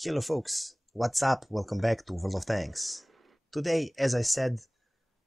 Hello folks, what's up? Welcome back to World of Tanks. Today, as I said,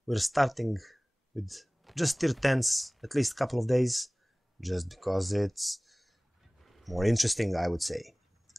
we're starting with just tier 10s, at least a couple of days, just because it's more interesting, I would say.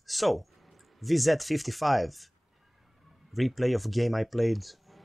So, VZ55, replay of game I played,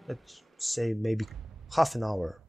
let's say maybe half an hour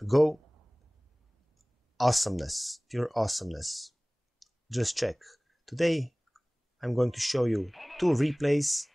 ago. Awesomeness, pure awesomeness. Just check. Today I'm going to show you two replays,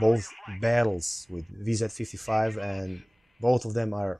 both battles with VZ55 and both of them are,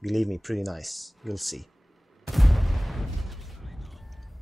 believe me, pretty nice. You'll see.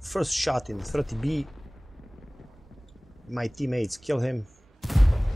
First shot in 30B, my teammates kill him.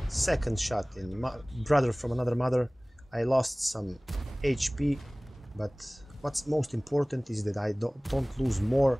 Second shot in brother from another mother, I lost some HP, but what's most important is that I don't, don't lose more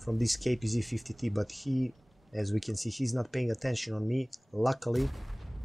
from this KPZ-50T, but he, as we can see, he's not paying attention on me, luckily,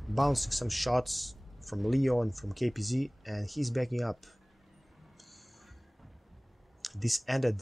bouncing some shots from Leo and from KPZ, and he's backing up. This ended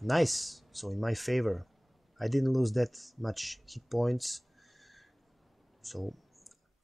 nice, so in my favor. I didn't lose that much hit points, so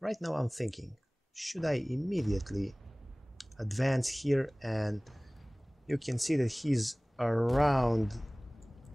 right now I'm thinking, should I immediately advance here and you can see that he's around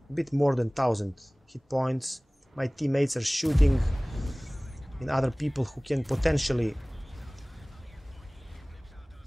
a bit more than 1000 hit points. My teammates are shooting in other people who can potentially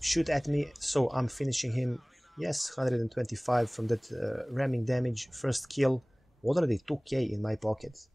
shoot at me, so I'm finishing him. Yes, 125 from that uh, ramming damage, first kill, already 2k in my pocket.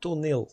2-0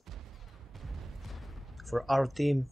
for our team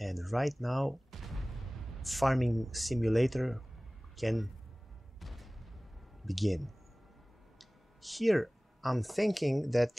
and right now farming simulator can begin. Here I'm thinking that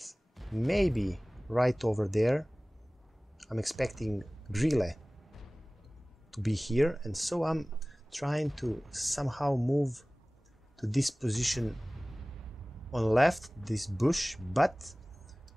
maybe right over there I'm expecting Grille to be here and so I'm trying to somehow move to this position on left, this bush, but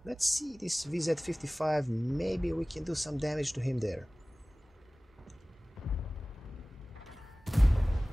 let's see this VZ55, maybe we can do some damage to him there.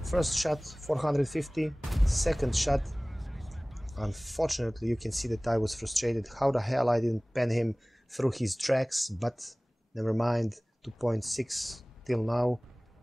First shot 450, second shot. Unfortunately you can see that I was frustrated. How the hell I didn't pen him through his tracks but never mind. 2.6 till now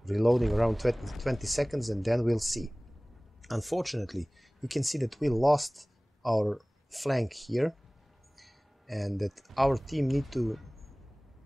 reloading around 20, 20 seconds and then we'll see. Unfortunately you can see that we lost our flank here and that our team need to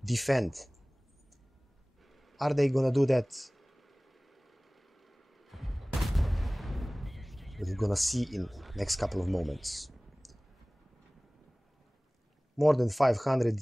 defend. Are they gonna do that we're gonna see in next couple of moments. More than 500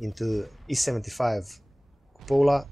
into E75 cupola.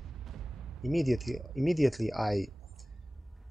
Immediately, immediately I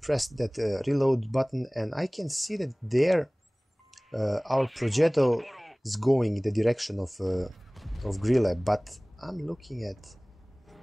pressed that uh, reload button and I can see that there uh, our Progetto is going in the direction of uh, of Grille, but I'm looking at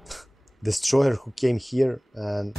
destroyer who came here and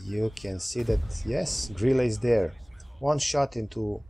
you can see that yes Grille is there. One shot into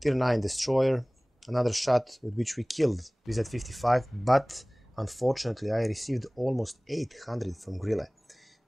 tier 9 destroyer another shot with which we killed VZ55 but unfortunately I received almost 800 from Grille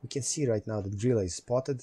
we can see right now that Grille is spotted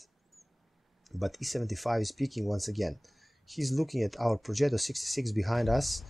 but E75 is peeking once again. He's looking at our Progetto 66 behind us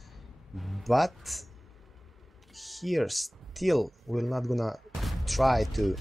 but here still we're not gonna try to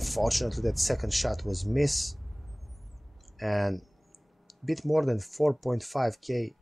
Unfortunately, that second shot was miss. And a bit more than 4.5k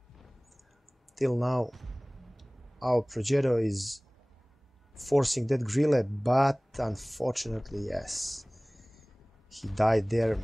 till now. Our Progetto is forcing that Grille, but unfortunately, yes. He died there.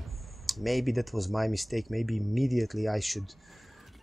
Maybe that was my mistake. Maybe immediately I should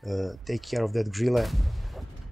uh, take care of that Grille.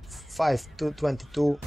5 to 22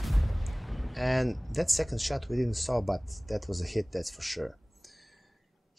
and that second shot we didn't saw but that was a hit that's for sure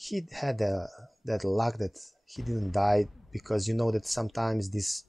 he had that luck that he didn't die because you know that sometimes this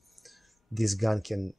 this gun can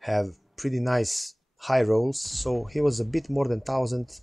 have pretty nice high rolls. So he was a bit more than 1000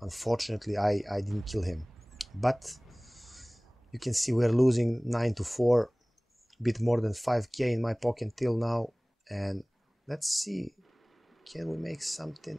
unfortunately I, I didn't kill him. But you can see we're losing 9 to 4 bit more than 5k in my pocket till now. And let's see can we make something?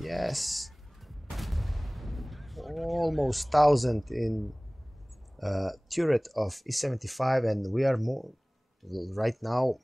Yes almost 1000 in uh, turret of E75 and we are more right now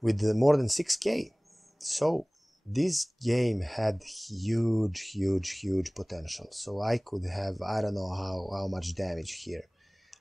with more than 6k so this game had huge huge huge potential. So i could have i don't know how how much damage here.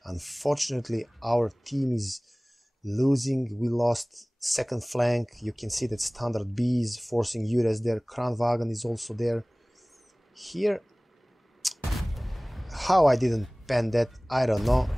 Unfortunately our team is losing. We lost second flank. You can see that standard b is forcing Jurez there kranvagn is also there here. How i didn't pen that i don't know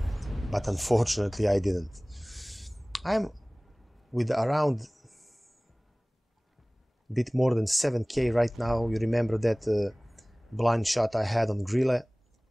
but unfortunately i didn't. I'm with around a bit more than 7k right now. You remember that uh, blind shot i had on grille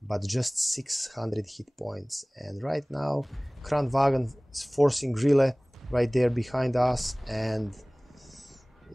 but just 600 hit points. And right now Kranvagn is forcing grille right there behind us. And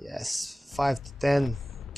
yes 5 to 10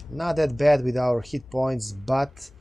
not that bad with our hit points but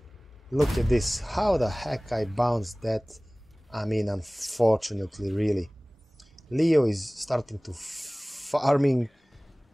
look at this. How the heck I bounced that? I mean unfortunately really. Leo is starting to farming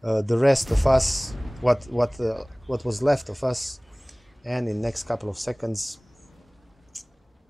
uh, the rest of us what what uh, what was left of us. And in next couple of seconds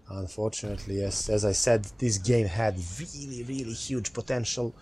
unfortunately yes as I said this game had really really huge potential.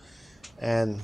And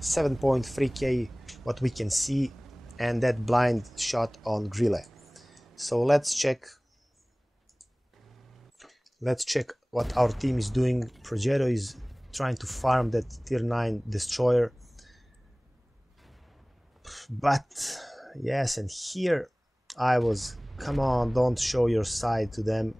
7.3k what we can see and that blind shot on Grille. So let's check let's check what our team is doing. Progetto is trying to farm that tier 9 destroyer. But yes and here I was come on don't show your side to them.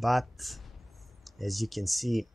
But as you can see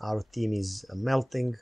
our team is melting.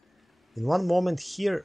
In one moment here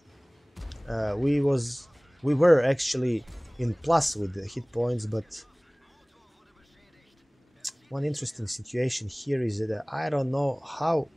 uh, we was we were actually in plus with the hit points but one interesting situation here is that I don't know how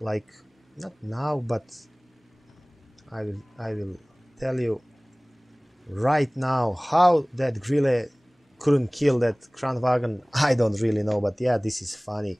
like not now but I will I will tell you right now how that Grille couldn't kill that Kranvagn I don't really know but yeah this is funny.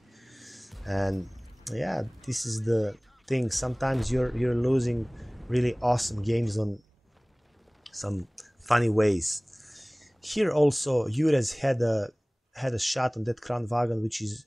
And yeah this is the thing. Sometimes you're you're losing really awesome games on some funny ways. Here also Jurez had a had a shot on that Kranvagn which is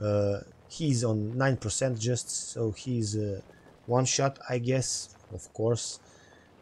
uh, he's on 9% just so he's uh, one shot I guess of course.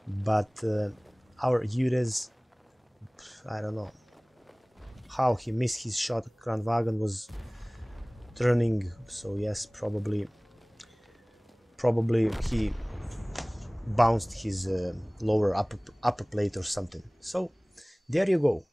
But uh, our Jurez I don't know how he missed his shot. Kranvagn was turning so yes probably probably he bounced his uh, lower upper, upper plate or something. So there you go.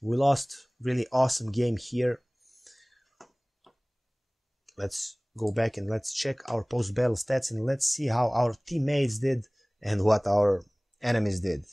We lost really awesome game here. Let's go back and let's check our post battle stats and let's see how our teammates did and what our enemies did.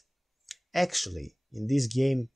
Actually in this game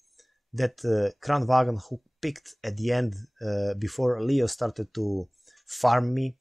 that uh, Kranvagn who picked at the end uh, before Leo started to farm me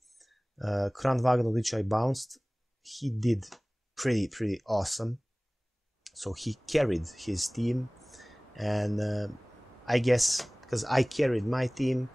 uh, Kranvagn which I bounced he did pretty pretty awesome. So he carried his team. And uh, I guess because I carried my team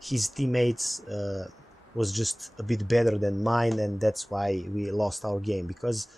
his teammates uh, was just a bit better than mine. And that's why we lost our game. Because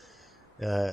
uh,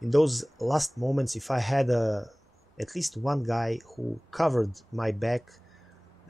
in those last moments if I had a at least one guy who covered my back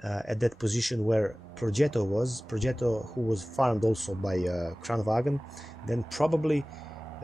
uh, at that position where Progetto was, Progetto who was farmed also by uh, Kranvagn, then probably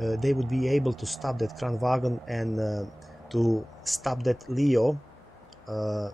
uh, they would be able to stop that Kranvagn and uh, to stop that Leo uh,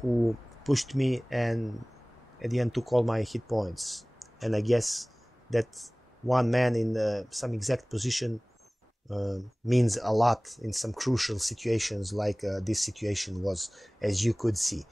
who pushed me and at the end took all my hit points. And I guess that one man in uh, some exact position uh, means a lot in some crucial situations like uh, this situation was as you could see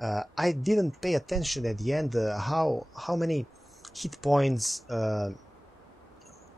uh, I didn't pay attention at the end uh, how how many hit points uh,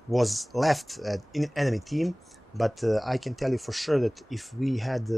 was left in enemy team but uh, I can tell you for sure that if we had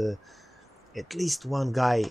at least one guy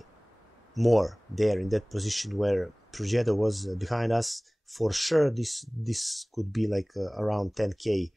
more there in that position where Progetto was behind us for sure this this could be like around 10k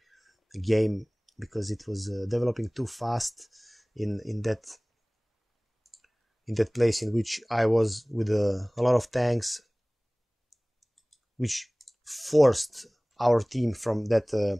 game because it was uh, developing too fast in in that in that place in which I was with a, a lot of tanks which forced our team from that uh,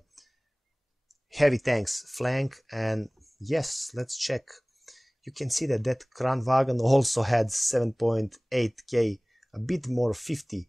heavy tanks flank and yes let's check you can see that that Kranvagn also had 7.8k, a bit more 50,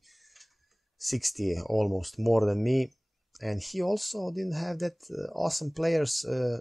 60 almost more than me. And he also didn't have that uh, awesome players uh,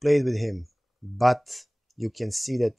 played with him. But you can see that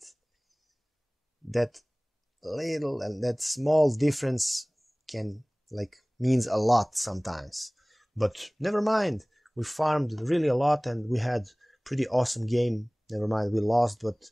that little and that small difference can like means a lot sometimes. But never mind, we farmed really a lot and we had pretty awesome game. Never mind, we lost, but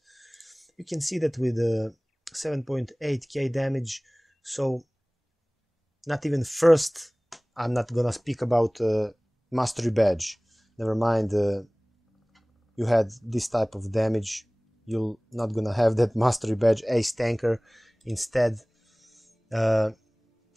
you can see that with uh, 7.8k damage. So not even first. I'm not gonna speak about uh, mastery badge. Never mind. Uh, you had this type of damage. You're not gonna have that mastery badge ace tanker instead. Uh,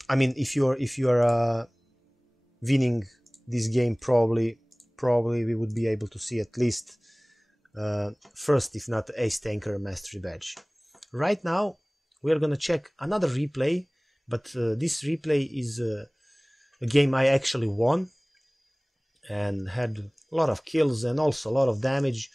I mean, if you're if you're uh, winning this game, probably probably we would be able to see at least uh, first, if not ace tanker mastery badge. Right now, we are gonna check another replay, but uh, this replay is uh, a game I actually won and had a lot of kills and also a lot of damage.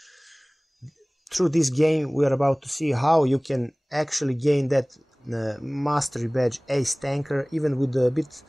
Through this game, we are about to see how you can actually gain that uh, mastery badge ace tanker even with a bit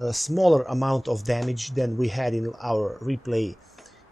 uh, smaller amount of damage than we had in our replay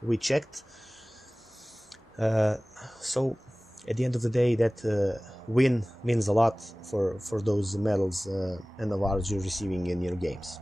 we checked. Uh, so at the end of the day that uh, win means a lot for for those medals uh, and awards you're receiving in your games.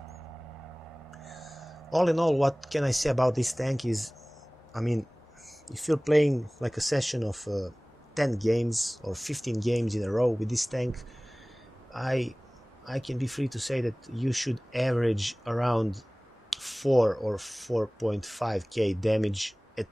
All in all what can i say about this tank is i mean if you're playing like a session of uh, 10 games or 15 games in a row with this tank I I can be free to say that you should average around 4 or 4.5k damage at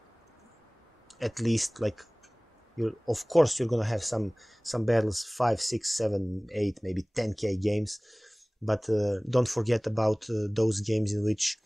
at least like you of course you're gonna have some some battles 5 6 7 8 maybe 10k games. But uh, don't forget about uh, those games in which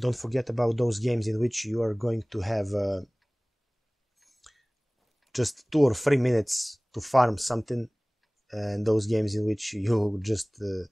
don't forget about those games in which you are going to have uh, just two or three minutes to farm something and those games in which you just uh,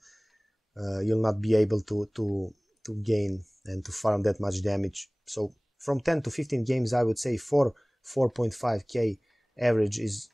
uh, you'll not be able to to to gain and to farm that much damage. So from 10 to 15 games i would say 4 4.5k average is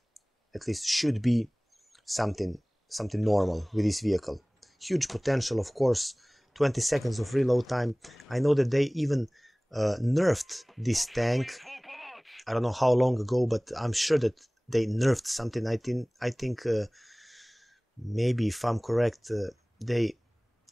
at least should be something something normal with this vehicle. Huge potential of course. 20 seconds of reload time. I know that they even uh, nerfed this tank i don't know how long ago but i'm sure that they nerfed something i think i think uh, maybe if I'm correct, uh, they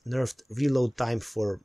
nerfed reload time for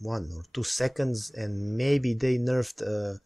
one or two seconds, and maybe they nerfed uh,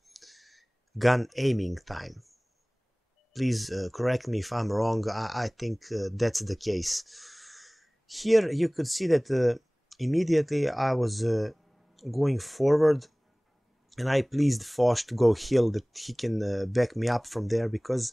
gun aiming time. Please uh, correct me if I'm wrong. I, I think uh, that's the case. Here you could see that uh, immediately I was going forward and I pleased Foch to go heal that he can back me up from there because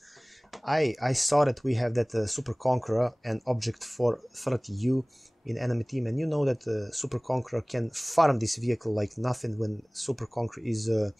I, I saw that we have that uh, Super Conqueror and Object 430U in enemy team. And you know that uh, Super Conqueror can farm this vehicle like nothing when Super Conqueror is uh,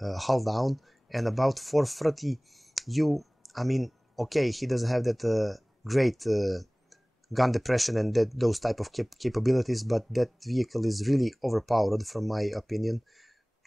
uh, hull down. And about 430U I mean okay he doesn't have that uh, great uh, gun depression and that those type of cap capabilities but that vehicle is really overpowered from my opinion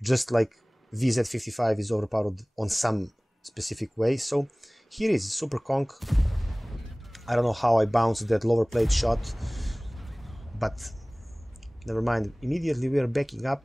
just like VZ55 is overpowered on some specific way so here is Super Conk. I don't know how I bounced that lower plate shot, but never mind. Immediately we are backing up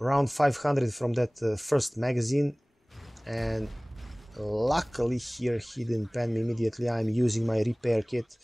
around 500 from that uh, first magazine and luckily here he didn't pan me immediately. I'm using my repair kit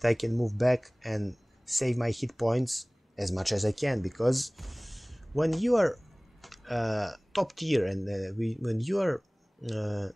that I can move back and save my hit points as much as I can because when you are uh, top tier and uh, we, when you are uh,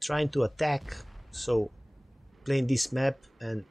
trying to attack so playing this map and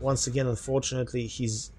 once again unfortunately his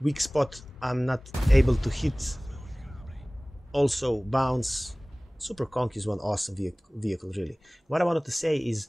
weak spot I'm not able to hit. Also bounce. Super conk is one awesome vehicle, really. What I wanted to say is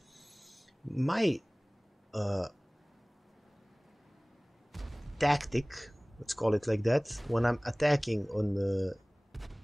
my uh, tactic let's call it like that when I'm attacking on the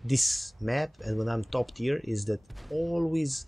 this map and when I'm top tier is that always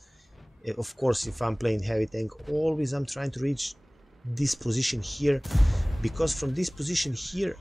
eh, of course if I'm playing heavy tank always I'm trying to reach this position here because from this position here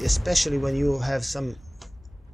especially when you have some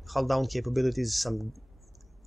hull down capabilities, some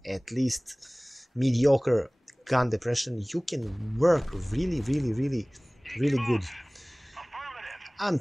at least mediocre gun depression, you can work really, really, really, really good. I'm,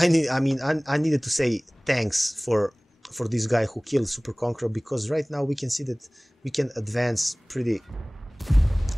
I need, I mean, I, I needed to say thanks for for this guy who killed Super Conqueror because right now we can see that we can advance pretty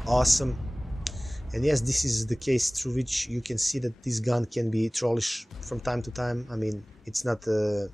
awesome. And yes, this is the case through which you can see that this gun can be trollish from time to time. I mean, it's not uh,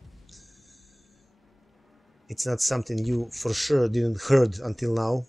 it's not something you for sure didn't heard until now.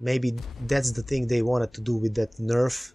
Maybe that's the thing they wanted to do with that nerf.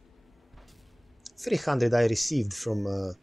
300 I received from uh,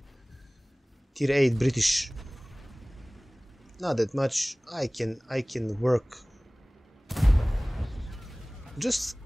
tier 8 British. Not that much. I can I can work. Just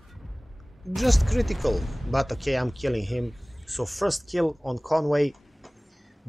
just critical. But okay I'm killing him. So first kill on Conway.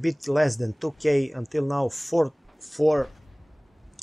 Bit less than 2k until now 4 4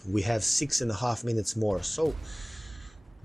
we have six and a half minutes more. So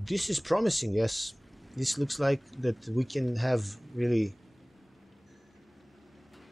this is promising yes. This looks like that we can have really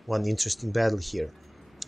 one interesting battle here.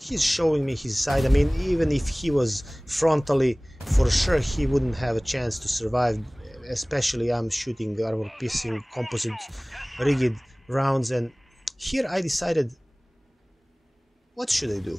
He's showing me his side. I mean even if he was frontally for sure he wouldn't have a chance to survive especially I'm shooting armor piercing composite rigid rounds. And here I decided what should I do?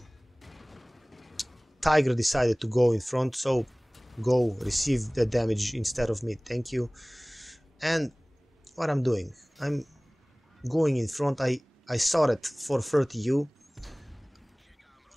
Tiger decided to go in front, so go receive the damage instead of me, thank you. And what I'm doing, I'm going in front, I, I saw it 430U.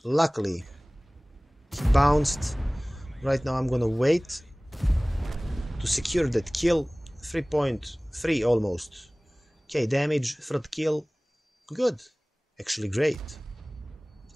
Luckily, he bounced. Right now I'm gonna wait to secure that kill. 3.3 almost. Okay, damage, third kill. Good. Actually great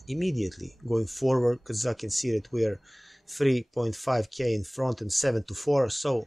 immediately going forward because I can see that we're 3.5k in front and 7 to 4 so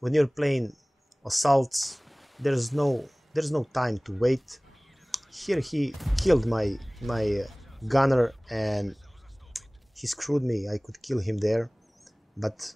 when you're playing assaults there's no there's no time to wait. Here he killed my my gunner and he screwed me. I could kill him there. But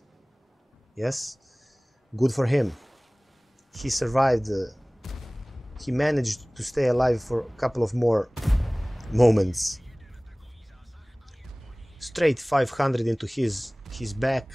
yes good for him. He survived uh, he managed to stay alive for a couple of more moments. Straight 500 into his his back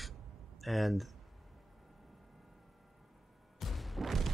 and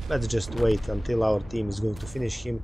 let's just wait until our team is going to finish him.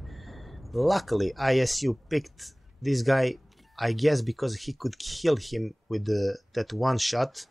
Luckily ISU picked this guy I guess because he could kill him with the, that one shot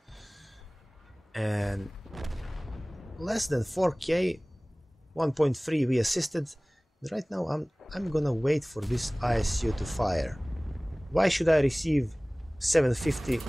and less than 4k 1.3 we assisted right now I'm I'm gonna wait for this ISU to fire. Why should I receive 750?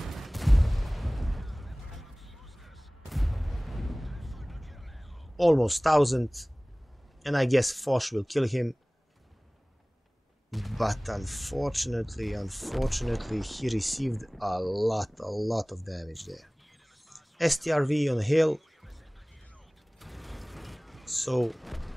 Almost 1000 and I guess Foch will kill him. But unfortunately, unfortunately, he received a lot, a lot of damage there. STRV on hill. So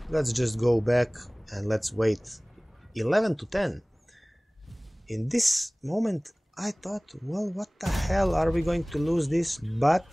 let's just go back and let's wait 11 to 10 in this moment I thought well what the hell are we going to lose this but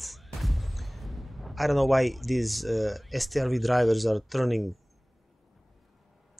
I don't know why these uh, STRV drivers are turning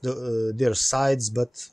the, uh, their sides but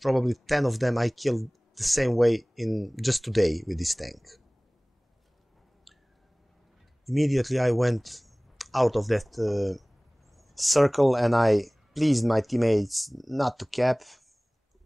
probably 10 of them I killed the same way in just today with this tank immediately I went out of that uh, circle and I pleased my teammates not to cap.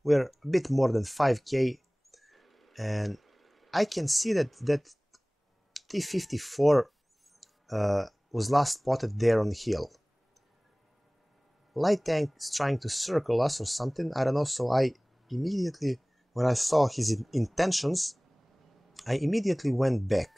We're a bit more than 5k and I can see that that T54 uh, Uh, was last spotted there on the hill. Light tank is trying to circle us or something, I don't know, so I immediately, when I saw his intentions, I immediately went back.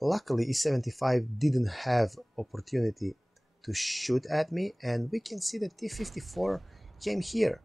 Luckily E75 didn't have opportunity to shoot at me and we can see that T-54 came here.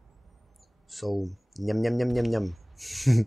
So, nyam nyam nyam nyam nyam.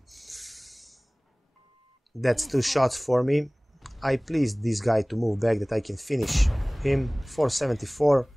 That's two shots for me. I pleased this guy to move back that I can finish him. 474.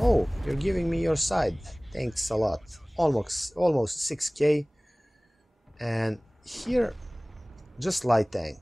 Oh, you're giving me your side. Thanks a lot. Almost, almost 6k. And here, just light tank.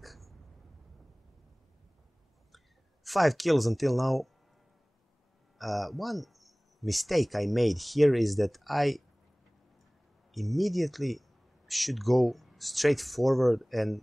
5 kills until now uh, one mistake I made here is that I immediately should go straight forward and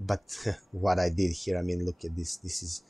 but what I did here I mean look at this. This is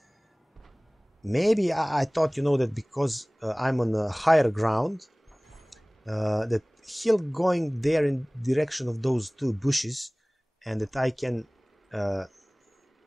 maybe I, I thought you know that because uh, I'm on a higher ground uh, that he'll going there in direction of those two bushes and that I can uh,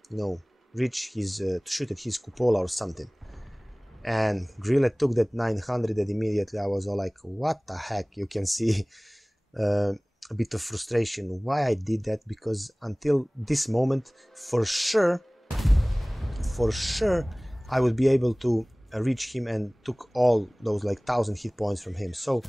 you know reach his uh, shoot at his cupola or something. And Grille took that 900 and immediately I was all like what the heck? You can see uh, a bit of frustration why I did that because until this moment for sure for sure I would be able to uh, reach him and took all those like thousand hit points from him. So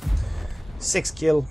6 kill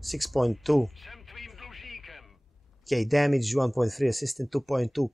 6.2 k damage 1.3 assistant 2.2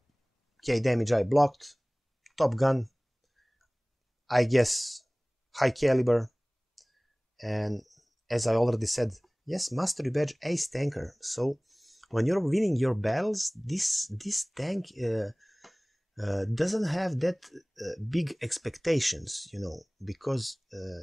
k damage I blocked. Top gun. I guess high caliber. And as I already said yes mastery badge ace tanker. So when you're winning your battles this this tank uh, uh, doesn't have that uh, big expectations you know because uh,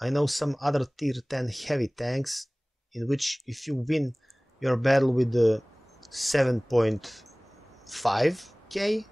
I know some other tier 10 heavy tanks in which if you win your battle with the 7.5k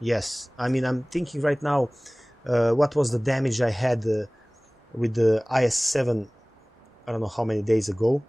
yes I mean I'm thinking right now uh, what was the damage I had uh, with the IS-7 I don't know how many days ago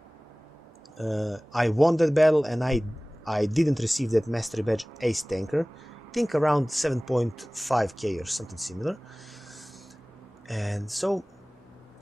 uh, I won that battle and I I didn't receive that mastery badge ace tanker. Think around 7.5k or something similar. And so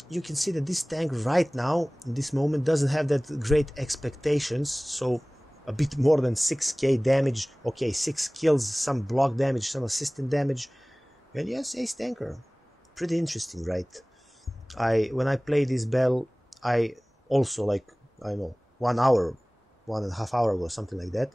you can see that this tank right now in this moment doesn't have that great expectations. So a bit more than 6k damage. Okay 6 kills some block damage some assistant damage. And yes ace tanker. Pretty interesting right? I when i play this battle i also like i know one hour one and a half hour or something like that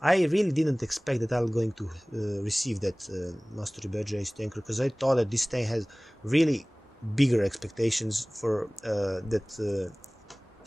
I really didn't expect that I'm going to uh, receive that uh, Mastery Badge Ace Tanker because I thought that this tank has really bigger expectations for uh, that uh,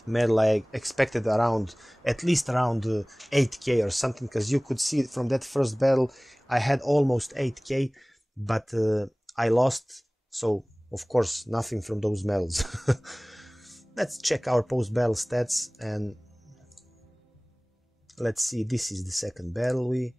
medal. I expected around at least around 8k uh, or something because you could see from that first battle I had almost 8k, but uh, I lost. So of course nothing from those medals. Let's check our post battle stats and let's see this is the second battle we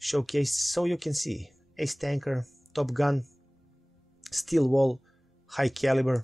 showcased. So you can see ace tanker top gun steel wall high caliber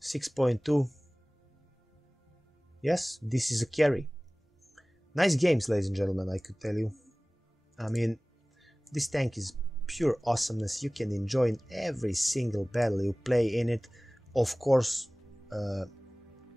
6.2 yes this is a carry. Nice games ladies and gentlemen i could tell you. I mean this tank is pure awesomeness. You can enjoy in every single battle you play in it. Of course uh,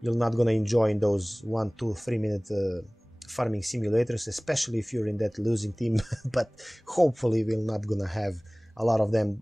you're not gonna enjoy in those one two three minute uh, farming simulators, especially if you're in that losing team, but hopefully we're not gonna have a lot of them.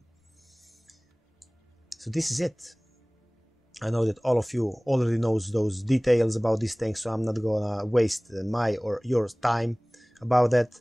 So this is it. I know that all of you already knows those details about this tank, so I'm not gonna waste my or your time about that.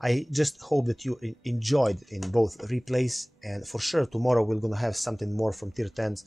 I just hope that you enjoyed in both replays, and for sure tomorrow we're gonna have something more from tier 10s.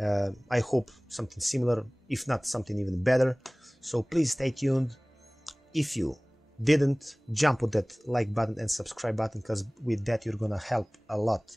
Uh, I hope something similar, if not something even better. So please stay tuned. If you didn't jump on that like button and subscribe button because with that you're gonna help a lot.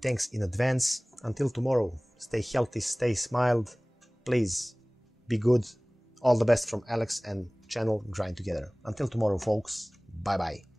Thanks in advance. Until tomorrow stay healthy stay smiled. Please be good. All the best from alex and channel grind together. Until tomorrow folks. Bye bye